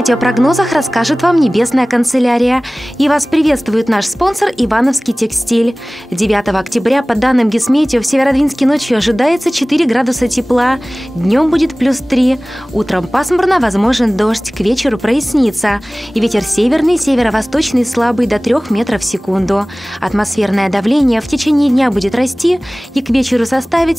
метеопрогнозах расскажет вам Небесная канцелярия. И вас приветствует наш спонсор Ивановский текстиль. 9 октября, по данным Гисметео, в Северодвинске ночью ожидается 4 градуса тепла. Днем будет плюс 3. Утром пасмурно, возможен дождь. К вечеру прояснится. И ветер северный, северо-восточный слабый до 3 метров в секунду. Атмосферное давление в течение дня будет расти и к вечеру составит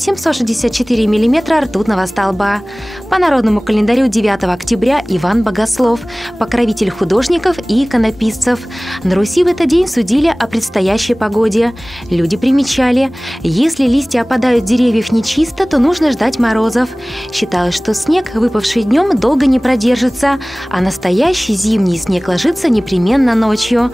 764 миллиметра ртутного столба. По народному календарю 9 октября Иван Богослов, покровитель художников и иконописцев. На Руси в этот день судили о предстоящей погоде. Люди примечали, если листья опадают с деревьев нечисто, то нужно ждать морозов. Считалось, что снег, выпавший днем, долго не продержится, а настоящий зимний снег ложится непременно ночью.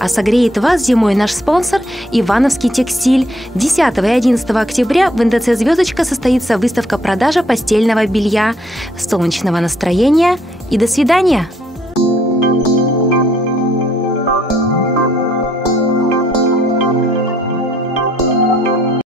А согреет вас зимой наш спонсор Ивановский текстиль. 10 и 11 октября в НДЦ «Звездочка» состоится выставка продажа постельного белья. Солнечного настроения и до свидания!